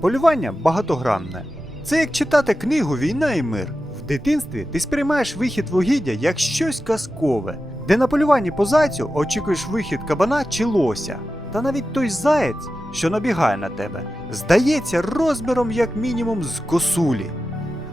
полювання багатогранне. Це як читати книгу Війна і мир. В дитинстві ти сприймаєш вихід вугіддя як щось казкове, де на полюванні по зайцю очікуєш вихід кабана чи лося. Та навіть той заєць, що набігає на тебе, здається розміром як мінімум з косулі.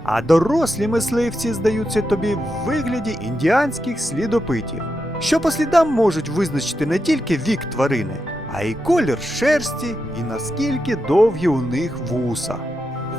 А дорослі мисливці здаються тобі в вигляді індіанських слідопитів, що по слідам можуть визначити не тільки вік тварини, а й колір шерсті і наскільки довгі у них вуса.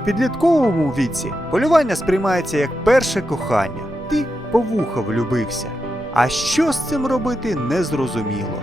В підлітковому віці полювання сприймається як перше кохання. Ти по вуха влюбився. А що з цим робити незрозуміло.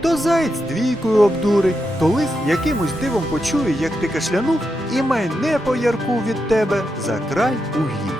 То заєць двійкою обдурить, то лис якимось дивом почує, як ти кашлянув, і майне по ярку від тебе за край угідь.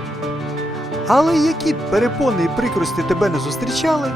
Але які перепони і прикрості тебе не зустрічали,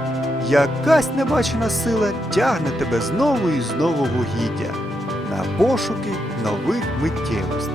якась небачена сила тягне тебе знову і знову в угіддя на пошуки нових миттєвостей.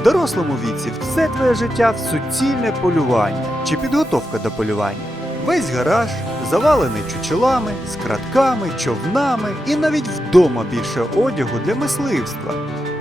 В дорослому віці все твоє життя в суцільне полювання чи підготовка до полювання. Весь гараж завалений чучелами, скратками, човнами і навіть вдома більше одягу для мисливства,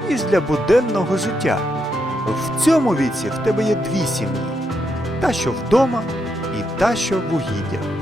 ніж для буденного життя. В цьому віці в тебе є дві сім'ї: та, що вдома, і та, що в угіддях.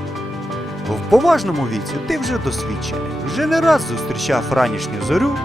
В поважному віці ти вже досвідчений, вже не раз зустрічав ранішню зорю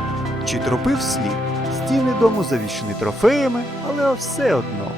чи тропив слід. Стіни дому завішені трофеями, але все одно.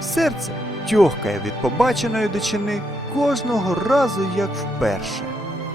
Серце тьохкає від побаченої дичини кожного разу як вперше.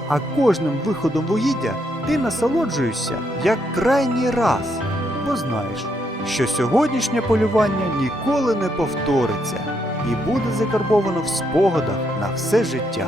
А кожним виходом в угіддя ти насолоджуєшся як крайній раз, бо знаєш, що сьогоднішнє полювання ніколи не повториться і буде закарбовано в спогадах на все життя.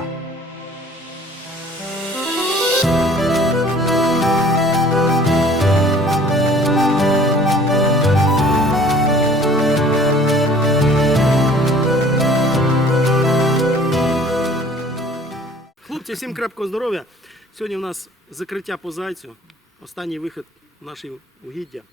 Всім крепкого здоров'я. Сьогодні у нас закриття по зайцю. Останній вихід в нашій угіддя.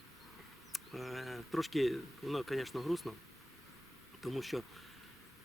Е, Трошки воно, звісно, грустно, тому що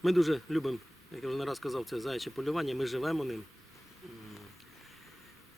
ми дуже любимо, як я вже не раз казав, це заяче полювання, ми живемо ним.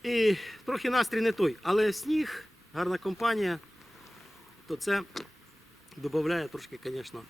І трохи настрій не той, але сніг, гарна компанія, то це додає трошки, звісно,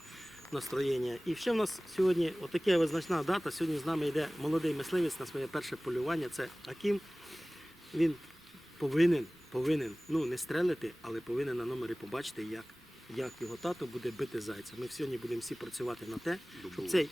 настроєння. І ще в нас сьогодні отака визначна дата. Сьогодні з нами йде молодий мисливець на своє перше полювання. Це Аким. Він повинен, повинен, ну не стрелити, але повинен на номері побачити, як, як його тато буде бити зайця. Ми сьогодні будемо всі працювати на те, щоб цей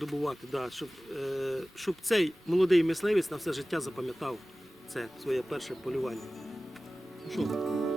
добувати, да, щоб, е, щоб цей молодий мисливець на все життя запам'ятав це своє перше полювання. Ну що,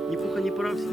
ні пуха, ні пора всі?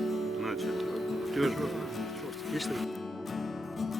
Пішли.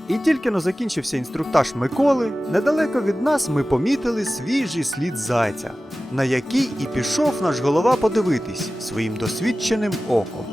І тільки но закінчився інструктаж Миколи, недалеко від нас ми помітили свіжий слід зайця, на який і пішов наш голова подивитись своїм досвідченим оком.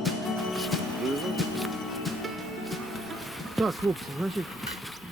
Так, хлопці, значить,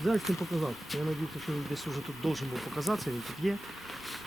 зайць не показав. Я сподіваюся, що він десь уже тут должен був показатися, він тут є.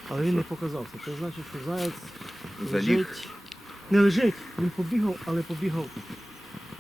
Але він не показався. Це значить, що заяць лежить. Не лежить, він побігав, але побігав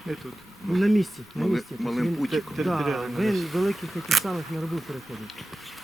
Не тут. ну, на місці. На Мали- місці. малим він, путіком. Да, Територіально він великих таких самих не робив переходів.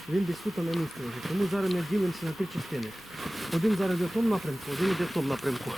Він десь тут на місці лежить. Тому зараз ми ділимося на три частини. Один зараз йде в тому напрямку, один йде в тому напрямку.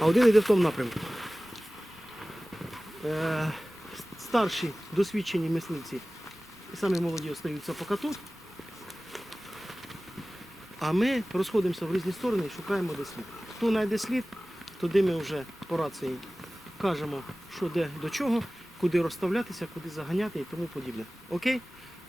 А один йде в тому напрямку. Е, старші досвідчені мисливці і самі молоді остаються поки тут. А ми розходимося в різні сторони і шукаємо де слід. Хто знайде слід, туди ми вже по рації кажемо, що де до чого, куди розставлятися, куди заганяти і тому подібне. Окей?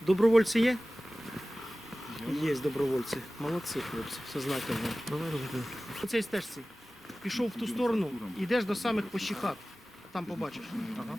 Добровольці є? Є добровольці. Молодці, хлопці, сознательно. Давай. По цій стежці пішов в ту сторону, йдеш до самих пощихат. Там побачиш. Ага.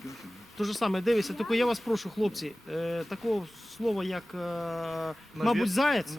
Те ж саме, дивися, тільки я вас прошу, хлопці, е, такого слова, як, е, мабуть, заєць,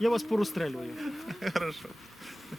я вас порозстрелюю. Хорошо.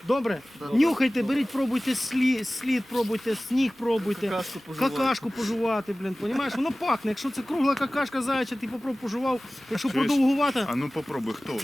Добре? Нюхайте, беріть, пробуйте слід, слід пробуйте, сніг пробуйте. Какашку пожувати. Какашку пожувати, блін, понімаєш? Воно пахне. Якщо це кругла какашка заяча, ти попробуй пожував. Якщо Чуєш? продовгувата, А ну попробуй, хто?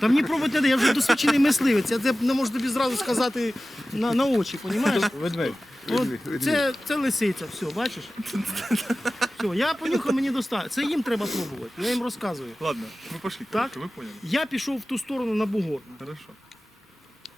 та мені пробувати не де, я вже досвідчений мисливець. Я це не можу тобі зразу сказати на, на очі, понімаєш? Ведмедь. От це, це лисиця, все, бачиш? Все, я понюхав, мені достатньо. Це їм треба пробувати. Я їм розказую. Ладно, ми пошли. Так? короче, Ви поняли? Я пішов в ту сторону на бугор. Хорошо.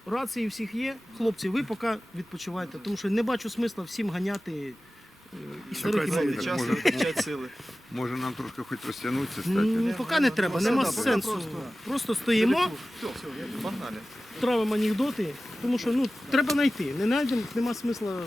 Рації всіх є. Хлопці, ви поки відпочивайте, тому що не бачу смисла всім ганяти і старих і малих. час, може- витрачати сили. Може нам трошки хоч розтягнутися, стати? М, Поки не треба, нема сенсу. просто. Просто стоїмо, Все, все, погнали. травимо анекдоти, тому що ну, треба знайти. Не знайдемо, нема смисла.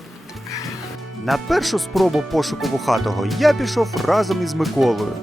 На першу спробу пошуку вухатого я пішов разом із Миколою.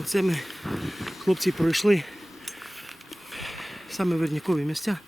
Оце ми, хлопці, пройшли саме вернікові місця,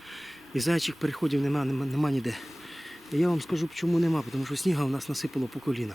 і зайчих переходів нема, нема, нема ніде. І я вам скажу, чому нема, тому що сніга у нас насипало по коліна.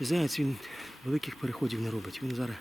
І заяць він великих переходів не робить. Він зараз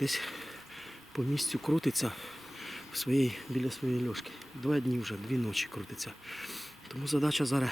десь по місцю крутиться в своїй, біля своєї льошки. Два дні вже, дві ночі крутиться. Тому задача зараз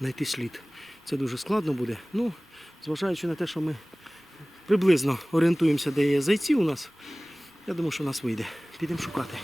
знайти слід. Це дуже складно буде. Ну, зважаючи на те, що ми приблизно орієнтуємося, де є зайці у нас. Я думаю, що у нас вийде. Підемо шукати.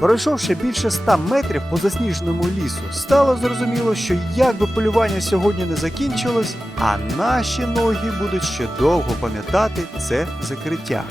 Пройшовши більше ста метрів по засніженому лісу, стало зрозуміло, що як би полювання сьогодні не закінчилось, а наші ноги будуть ще довго пам'ятати це закриття.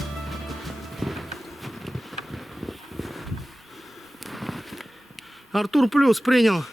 Артур плюс прийняв.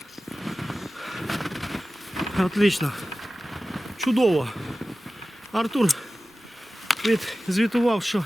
Отлично. Чудово. Артур відзвітував, що.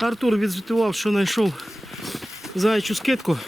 Артур відзвітував, що знайшов заячу скидку.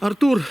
Артур.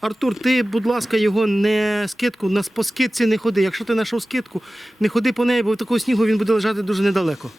Артур, ти, будь ласка, його не скидку, на по скидці не ходи. Якщо ти знайшов скидку, не ходи по неї, бо такого снігу він буде лежати дуже недалеко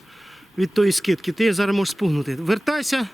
від тої скидки. Ти зараз можеш спугнути. Вертайся.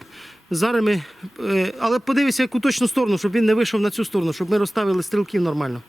Зараз ми. е, Але подивися яку точну сторону, щоб він не вийшов на цю сторону, щоб ми розставили стрілків нормально.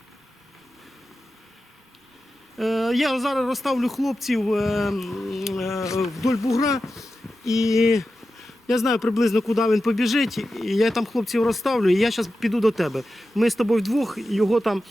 Е, Я зараз розставлю хлопців е, е, вдоль бугра і я знаю приблизно, куди він побіжить. Я там хлопців розставлю, і я зараз піду до тебе. Ми з тобою вдвох його там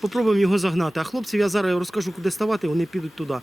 попробуємо його загнати. А хлопців я зараз розкажу, куди ставати, вони підуть туди.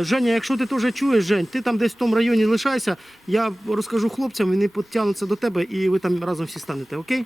Женя, якщо ти теж чуєш, Жень, ти там десь в тому районі лишайся, я розкажу хлопцям, вони підтягнуться до тебе і ви там разом всі станете, окей?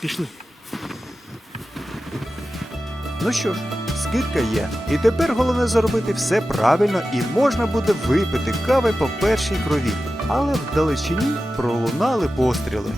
Пішли. Ну що ж, скидка є. І тепер головне зробити все правильно і можна буде випити кави по першій крові. Але вдалечині пролунали постріли.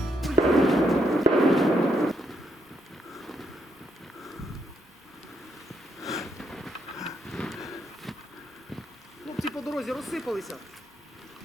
Хлопці по дорозі розсипалися.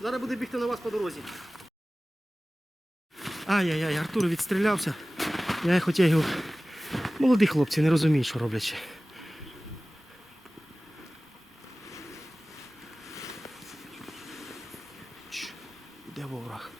Зараз буде бігти на вас по дорозі. Ай-яй-яй, Артур відстрілявся. Я хоча його. Молоді хлопці не розуміють, що роблять. ще. Чш, Де вовраг?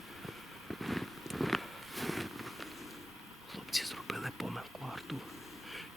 Хлопці зробили помилку, Артур.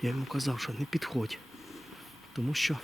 Я йому казав, що не підходь. Тому що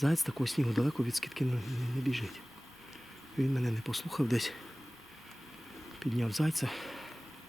Заяць такого снігу далеко від скидки не, біжить. Він мене не послухав десь. Підняв зайця,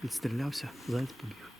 відстрілявся, заяць побіг.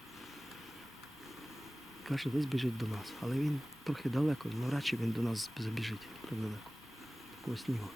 Каже, десь біжить до нас. Але він трохи далеко, навряд чи він до нас забіжить так далеко. Такого снігу.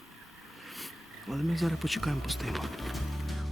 Але ми зараз почекаємо, постоїмо.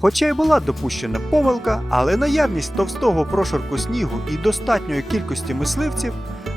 Хоча й була допущена помилка, але наявність товстого прошарку снігу і достатньої кількості мисливців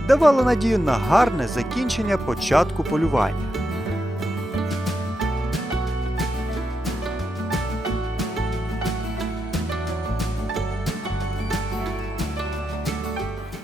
давала надію на гарне закінчення початку полювання.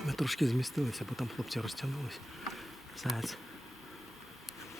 Ми трошки змістилися, бо там хлопці розтягнулись. Заяць.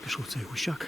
Пішов цей гущак.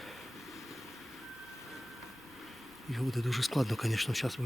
Його буде дуже складно, звісно, зараз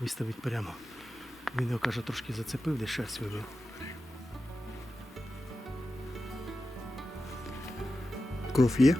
виставити прямо. Він його каже, трошки зацепив, де шерсть вибив. Кров є?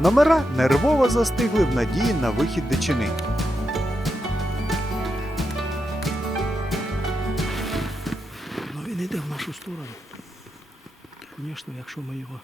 Номера нервово застигли в надії на вихід дичини. Ну він йде в нашу сторону. Звісно, якщо ми його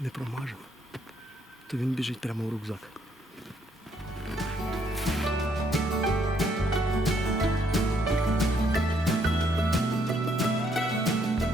не промажемо, то він біжить прямо в рюкзак.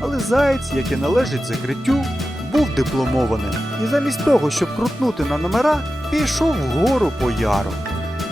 Але заєць, як і належить закриттю, був дипломованим. І замість того, щоб крутнути на номера, пішов вгору по яру.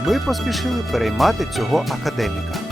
Ми поспішили переймати цього академіка.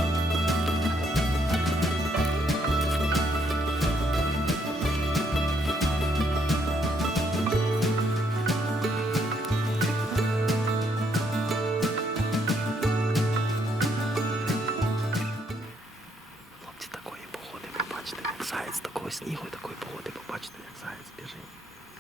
Снігу такої погоди побачите, як заяць біжить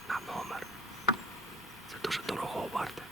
на номер. Це дуже дорого варте.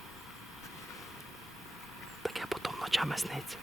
Таке потім ночами сниться.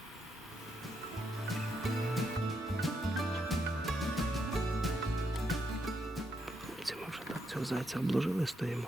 Це ми вже так цього зайця обложили стоїмо.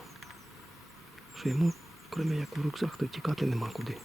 Що йому, крім як в рюкзак, то тікати нема куди.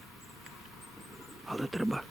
Але треба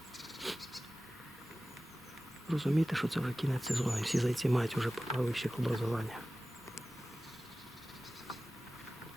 розуміти, що це вже кінець сезону. і Всі зайці мають вже право вищих образування.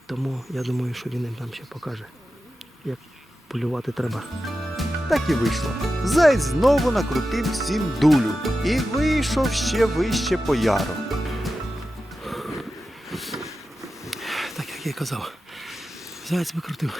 Тому я думаю, що він їм нам ще покаже, як полювати треба. Так і вийшло. Заєць знову накрутив всім дулю і вийшов ще вище по яру. Так як я й казав, заяць викрутив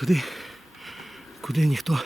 туди, куди ніхто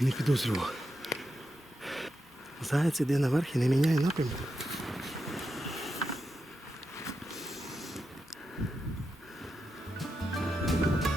і не підозрював. Заяць іде наверх і не міняє напрямку.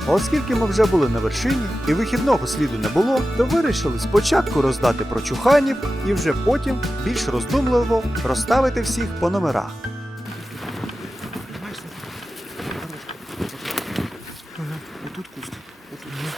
Оскільки ми вже були на вершині і вихідного сліду не було, то вирішили спочатку роздати прочуханів і вже потім більш роздумливо розставити всіх по номерах. Вот тут куст. Вот тут куст.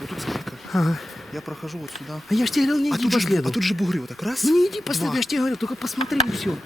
Вот тут скамейка. Я прохожу вот сюда. А я ж тебе говорил, не А иди по же, следу. а тут же бугры вот так. Раз. Ну не иди по следу, я ж тебе говорил, только посмотри и все.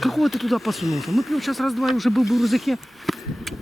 Какого ты туда посунулся? Мы плюс сейчас раз-два и уже был бы в рюкзаке,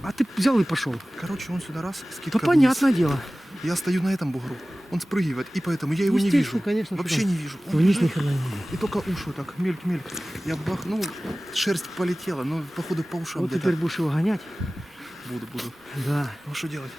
а ты взял и пошел. Короче, он сюда раз, Да скидка понятное вниз. дело. Я стою на этом бугру. Он спрыгивает, и поэтому я его не Естественно, вижу. конечно, Вообще не вижу. Он Вниз ни хрена не видно. И только уши вот так, мельк-мельк. Я бах, ну, шерсть полетела, но походу по ушам Вот теперь будешь его гонять. Буду, буду. Да. Ну что делать?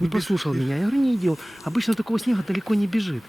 Не послушал меня. Я говорю, не идел. Обычно такого снега далеко не бежит.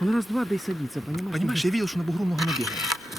Он раз-два, да и садится, понимаешь? Понимаешь, я видел, что на бугру много набегает.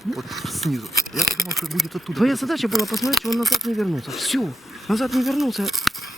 Вот снизу. Я подумал, что будет оттуда. Твоя задача была посмотреть, что он назад не вернулся. Все. Назад не вернулся.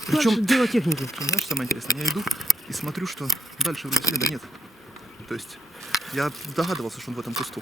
Причем- дело техники. Причем, знаешь, самое интересное, я иду и смотрю, что дальше вроде следа нет. То есть я догадывался, что он в этом кусту.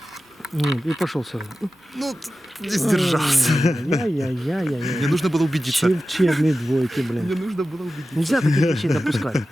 Нет, и пошел все равно. Ну, не сдержался. Я-я-я-я-я. Мне нужно было убедиться. Учебные двойки, Мне блин. нужно было убедиться. Нельзя таких вещей допускать.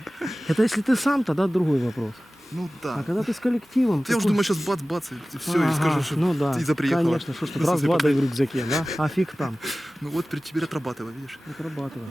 Это если ты сам, тогда другой вопрос. Ну А да. когда ты с коллективом... Я уже такой- думаю, сейчас бац-бац, и все, и Ага, скажу, что ну да, Иза приехала. Конечно, что ж тут Быстро раз-два, да и в западай. рюкзаке, да? А фиг там. Ну вот при- теперь отрабатывай, видишь? Отрабатывай.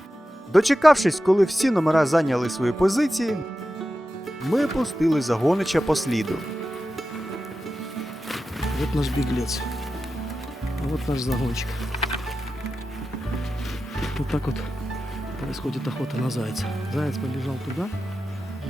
Дочекавшись, коли всі номера зайняли свої позиції, ми пустили загонича по сліду. Вот наш беглец. А вот наш загончик. Вот так вот происходит охота на зайца. Заяц побежал туда,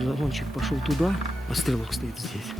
загончик пошел туда, а стрелок стоит здесь.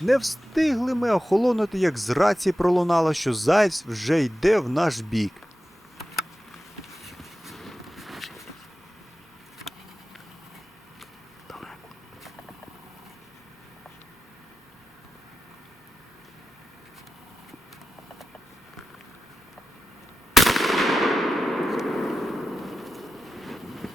Не встигли ми охолонути, як з рації пролунало, що заєць вже йде в наш бік.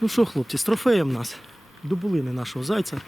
Ну що, хлопці, з трофеєм нас. Добулини нашого зайця.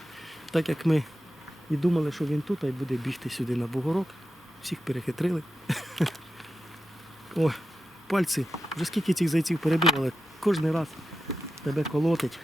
Так як ми і думали, що він тут, а й буде бігти сюди на бугорок. Всіх перехитрили. О, пальці. Вже скільки цих зайців перебив, але кожен раз тебе колотить.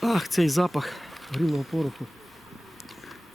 Ах, цей запах грілого пороху.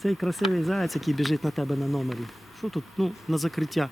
Цей красивий заяць, який біжить на тебе на номері. Що тут? Ну, на закриття.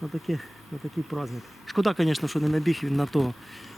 На, таке, на такий праздник. Шкода, звісно, що не набіг він на того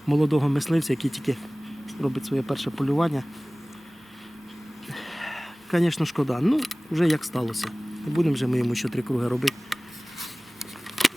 молодого мисливця, який тільки робить своє перше полювання. Звісно, шкода. Ну, вже як сталося. Не будемо вже ми йому ще три круги робити.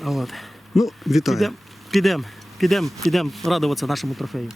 От. Ну, витаю. Підемо, підемо, підемо, підемо радуватися нашому трофею.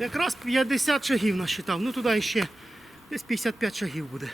Якраз 50 шагів насчитав. Ну туди ще десь 55 шагів буде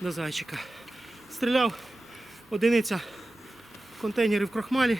до зайчика. Стріляв одиниця контейнерів в крохмалі.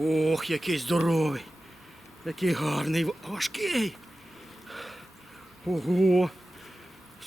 Ох, який здоровий! Який гарний, важкий. Ого.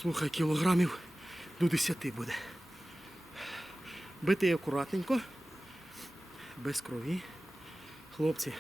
Слухай, кілограмів до 10 буде. Битий акуратненько, без крові. Хлопці,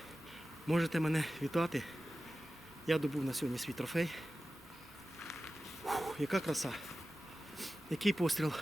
можете мене вітати. Я добув на сьогодні свій трофей. Фух, яка краса. Який постріл.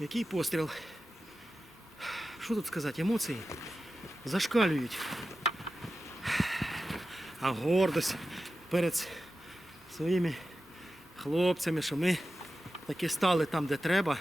Який постріл? Що тут сказати? Емоції зашкалюють. А гордость перед своїми хлопцями, що ми таки стали там, де треба,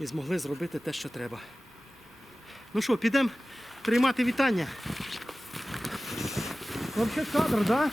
і змогли зробити те, що треба. Ну що, підемо приймати вітання. Взагалі кадр, да?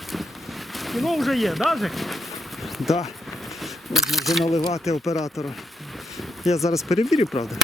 Кіно вже є, да, Жек? Да. Можна наливати оператора. Я зараз перевірю, правда.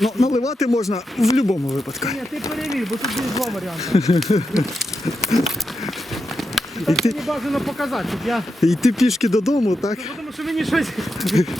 Ну, наливати можна в будь-якому випадку. Ні, ти перевір, бо тут є два варіанти. І так мені бажано показати, щоб я. Йти пішки додому, так? Тому що мені щось.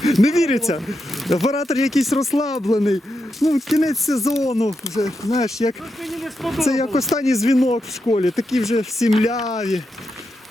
Не віриться. Оператор якийсь розслаблений. Ну, кінець сезону. Вже, знаєш, як Щось мені не сподобалось. це як останній дзвінок в школі, такі вже всі мляві.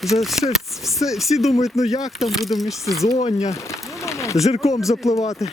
Вже все, все, всі думають, ну як там буде міжсезоння, жирком запливати.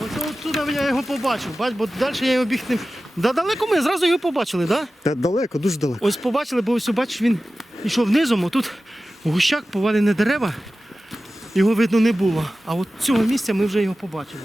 Оце отсюди я його побачив, бач, бо далі я його біг не. Да далеко ми зразу його побачили, так? Да? Та далеко, дуже далеко. Ось побачили, бо ось бачиш, він йшов низом, отут гущак, повалені дерева, його видно не було. А от цього місця ми вже його побачили.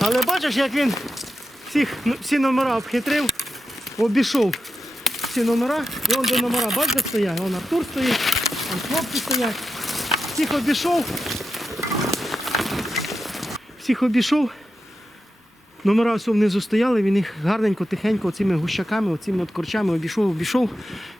Але бачиш, як він всіх, ну, всі номера обхитрив, обійшов всі номера, і он де номера, бачиш, стоять? Вон Артур стоїть, там хлопці стоять. Всіх обійшов. Всіх обійшов. Номера все внизу стояли, він їх гарненько, тихенько, цими гущаками, оцими от корчами обійшов, обійшов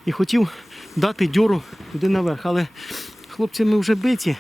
і хотів дати дьору туди наверх. Але хлопці ми вже биті,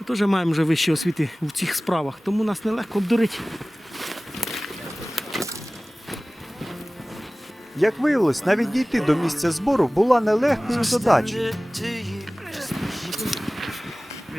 ми теж маємо вже вищі освіти в цих справах, тому нас нелегко обдурити. Як виявилось, навіть дійти до місця збору була нелегкою задачею.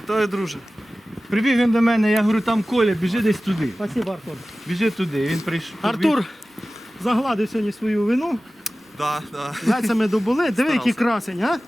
Вітаю, друже. Прибіг він до мене, я говорю, там Коля, біжи десь туди. Спасибо, Артур. Біжи туди. Він прийшов. Артур загладив сьогодні свою вину. Да, да. Зайцями добули. Диви, який красень, а?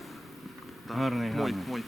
Гарний, Мой, гарний. мой.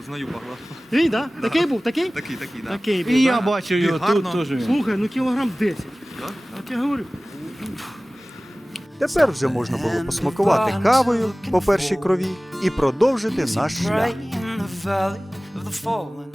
Узнаю по глазу. Він, да? Такий був, такий? Такий, такий, да. Такий був. І я да? бачив його Гарно. тут теж. він. Слухай, ну кілограм 10. Да? Так я говорю. Тепер вже можна було посмакувати кавою по першій крові і продовжити наш шлях Right in the valley of the fallen.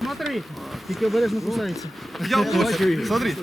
Смотри, тільки обережно кусається. Я уже. Смотри.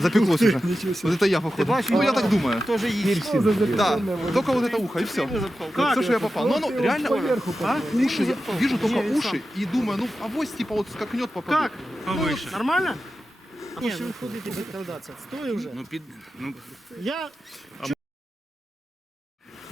Запеклось уже. Вот это я, походу. Ну, я так думаю. Тоже їсть. Да, только вот это ухо, и все. Как Все, что я это? попал. Но оно Вот реально поверху а? уши, я вижу только Не, уши и думаю, ну авось типа вот скакнет попаду. Как? Повыше. Нормально? Ні, ну куди тобі вкладатися? Стой вже. Ну, під... ну, Я...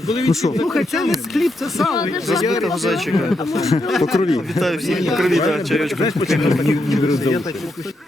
Ну що, Слухай, це не скліп, це сало. по крові.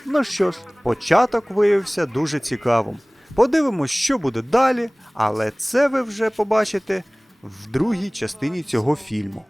Ну що ж, початок виявився дуже цікавим. Подивимось, що буде далі, але це ви вже побачите в другій частині цього фільму.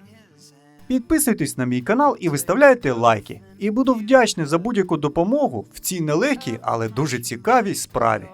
Підписуйтесь на мій канал і виставляйте лайки. І буду вдячний за будь-яку допомогу в цій нелегкій, але дуже цікавій справі.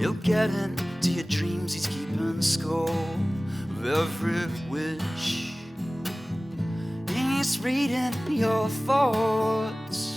You'll get score of every wish. And he's reading your thoughts.